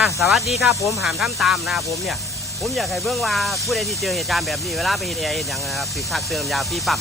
อะสวัสดีครับผมหามทำตามนะครับผมเนี่ย ผมอยากให้เบื้องว่าผู้ใดที่เจอเหตุการณ์แบบนี้เวลาไปเห็นแอร์เห็นอย่างนะครับติดทักเติมยาฟีปั๊ม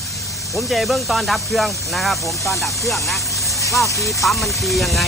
ผมจะให้เบื้องตอนดับเครื่องนะครับ ผมตอนดับเครื่องนะว่าฟีปั๊มมันฟียังไง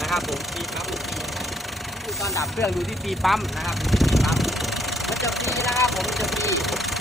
นะครับ ผมฟีปั๊มมันฟรียังไงดูตอนดับเครื่องดูที่ฟีปั๊มนะครับฟีปั๊มมันจะฟีนะครับ ผมจะฟี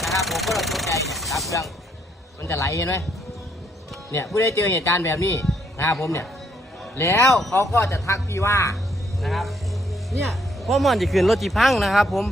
นะครับ ผมก็เราตัวใจเนี่ยดับเครื่องมันจะไหลเห็นไหมเนี่ยผู้ใดเจอเหตุการณ์แบบนี้นะครับผมเนี่ย แล้วเขาก็จะทักพี่ว่านะครับ เนี่ยพอมันจะขึ้นรถจีพังนะครับ ผม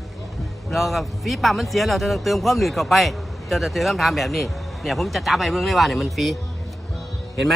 เรากับฟีปั๊มมันเสียเราจะต้องเติมความหนืดเข้าไปจะจะเจอคำถามแบบนี้เนี่ยผมจะจับไปเบื้องเลยว่าเนี่ยมันฟรีเห็นไหม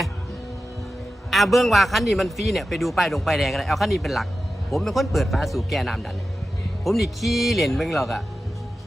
อ่าเบื้องว่าคันนี้มันฟรีเนี่ยไปดูป้ายลงป้ายแดงกันเลยเอาคันนี้เป็นหลัก ผมเป็นคนเปิดฝาสูบแก้น้ำดัน ผมนี่ขี้เหรียญเบื้องเรากะ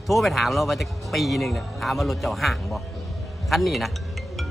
โทรไปถามเราว่าจะปีหนึ่งเนี่ยถามว่ารถเจ้าห่างบ่คันนี้นะ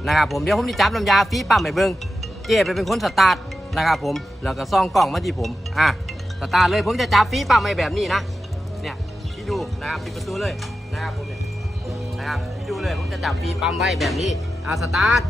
นะครับผมเดี๋ยวผมจะจับน้ำยาฟีปั๊มไปเบื้องเจ้ไปเป็นคนสตาร์ทนะครับผมแล้วก็ซ่องกล่องมาที่ผมอะ สตาร์ทเลยผมจะจับฟรีปั๊มไปแบบนี้นะเนี่ยพี่ดูนะครับปิดประตูเลยนะครับผมเนี่ยนะครับพี่ดูเลยผมจะจับฟรีปั๊มไว้แบบนี้อะสตาร์ท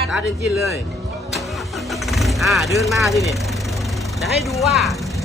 สตาร์ทจริงๆเลยอ่าเดินมาที่นี่จะให้ดูว่า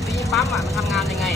ฟรีปั๊มอะมันทำงานยังไง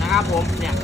นะครับผมเนี่ย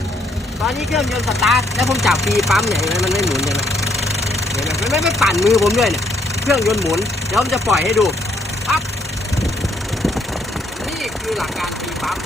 ตอนนี้เครื่องยนต์สตาร์ทแล้วผมจับฟรีปั๊มเนี่ยเห็นไหมมันไม่หมุนเห็นไหมเห็นไหมมันไม่ไม่ปั่นมือผมด้วยเนี่ยเครื่องยนต์หมุนเดี๋ยวผมจะปล่อยให้ดู ปั๊บนี่ คือหลักการตีปั๊ม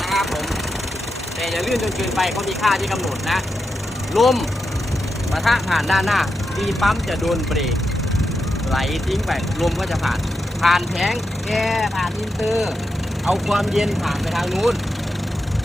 นะครับผมแต่อย่าลื่นจนเกินไปเขามีค่าที่กำหนดนะลมปะทะผ่านด้านหน้าตีปั๊มจะโดนเบรกไหลทิ้งไปลมก็จะผ่าน ผ่านแผงแอร์ผ่านอินเตอร์ เอาความเย็นผ่านไปทางนู้น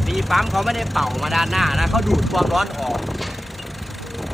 ตีปั๊มเขาไม่ได้เป่ามาด้านหน้านะเขาดูดความร้อนออก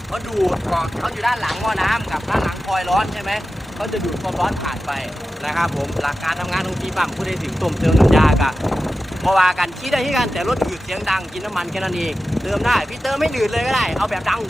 เขาดูดก่อนเขาอยู่ด้านหลังหม้อน้ำกับด้านหลังคอยร้อนใช่ไหม เขาจะดูดความร้อนผ่านไปนะครับผมหลักการทำงานของปีปั๊มผู้ใดถึงต้มเติมน้ำยากะเพราว่ากันคิดได้ที่กันแต่รถอืดเสียงดังกินน้ำมันแค่นั้นเองเติมได้พี่เติมไม่อืดเลยก็ได้ เอาแบบดัง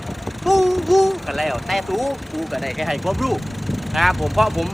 ปูปูกันแล้วแต่ตูกูก็ได้แค่ให้ความรู้นะครับผมเพราะผม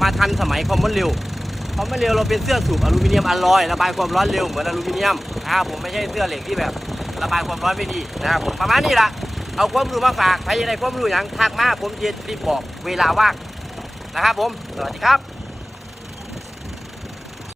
มาทันสมัยคอมมอนเร็วคอมมอนเร็วเราเป็นเสื้อสูบอลูมิเนียมอลลอยระบายความร้อนเร็วเหมือนอลูมิเนียมนะครับผมไม่ใช่เสื้อเหล็กที่แบบระบายความร้อนไม่ดีนะครับผมประมาณนี้ละเอาความรู้มาฝากใครจะได้ความรู้อย่างทักมาผมจะรีบบอกเวลาว่าง นะครับผม สวัสดีครับ